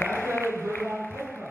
Danke, Roland Kuttner.